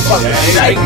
motherfucker.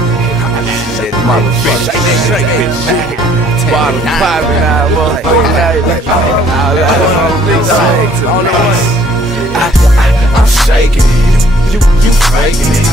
I'm shaking it. You, you faking it.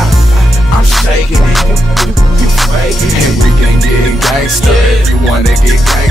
I'm shaking it. You, you, faking it. And we can get gangsta if you wanna get gangsta.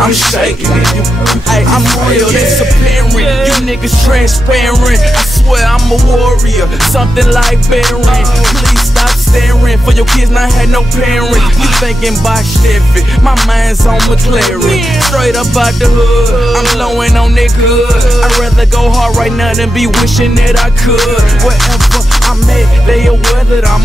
I'm shaking it. You, I'm real, it's apparent. You niggas transparent. I swear I'm a warrior, something like Baron. Please stop staring. For your kids not had no parents. You thinking by Chevy, my mind's on McLaren. Straight up out the hood, I'm blowing on that good. I'd rather go hard right now than be wishing that I could. Wherever I'm at, they aware that I'm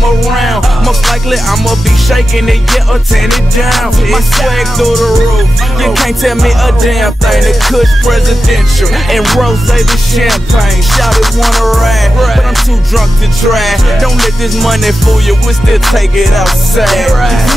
around. Most likely I'ma be shaking it, yeah, or tearing it down. My swag through the roof. You can't tell me a damn thing. The Kush presidential and Rose the champagne. Shout it, wanna ride, but I'm too drunk to try. Don't let this money fool you. We still take it outside.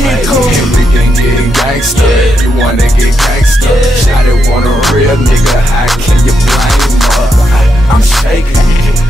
Yeah, cool. And we can get gangsta you wanna get gangster? Shot it, want a real nigga, how can you blame her? I'm shaking.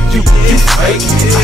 You, you faking it.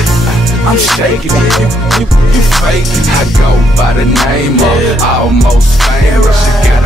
I'm shaking it. You, you, you faking. I go by the name of almost famous. You gotta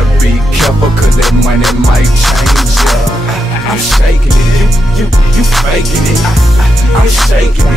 shaking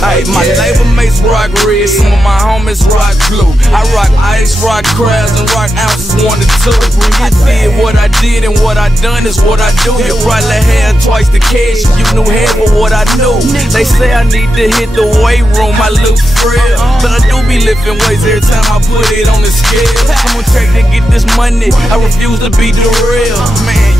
Hey, my label mates rock red, some of my homies rock blue. I rock ice, rock crowds, and rock ounces one to two. I did what I did, and what I done is what I do. You probably had twice the cash, you knew half of what I knew. They say I need to hit the weight room, I look frail. But I do be lifting weights every time I put it on the scale. I'm on track to get this money, I refuse to be derailed. Man, you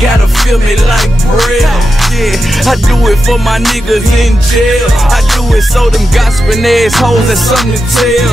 gotta feel me like braille. Yeah, I do it for my niggas in jail. I do it so them gossiping ass hoes have something to tell.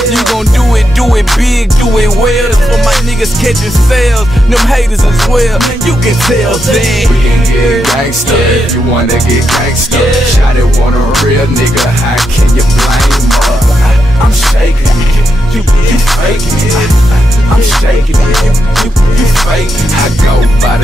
If you gon' do it, do it big, do it well. It's for my niggas catching sales, them haters as well. You can tell then. We can get gangsta if you wanna get gangsta. Shot it, want a real nigga, how can you blame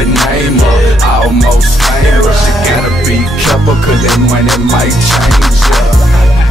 the name of almost famous. You gotta be careful, cause that money might change ya.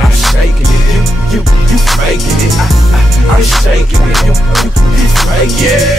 I'm shaking it. You, you, you faking it. I'm shaking it. You, you, you faking it.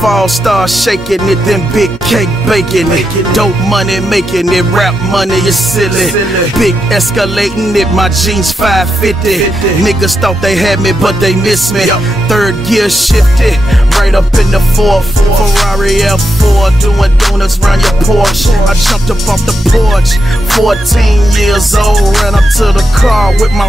Well, if all start shaking it, then big cake baking it. Dope money making it, rap money is silly. Big escalating it, my jeans 550. Niggas thought they had me, but they missed me. Third gear shifted, right up in the fourth. Ferrari F4, doing donuts round your Porsche. I jumped up off the porch, 14 years old. Ran up to the car with my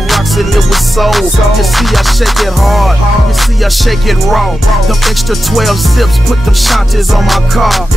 rocks and it was sold. You see, I shake it hard. You see, I shake it raw. The extra 12 zips put them shanties on my car.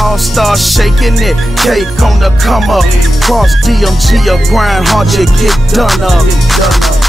All stars shaking it, cake on the come up. Cross DMG or grind hard, you get done up.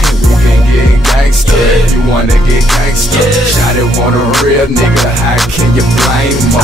We can get gangsta if you wanna get gangsta. Shot it, want a real nigga, how can you blame me?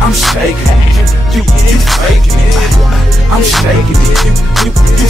I'm shaking it. You, you faking it. I'm shaking it. You, you, you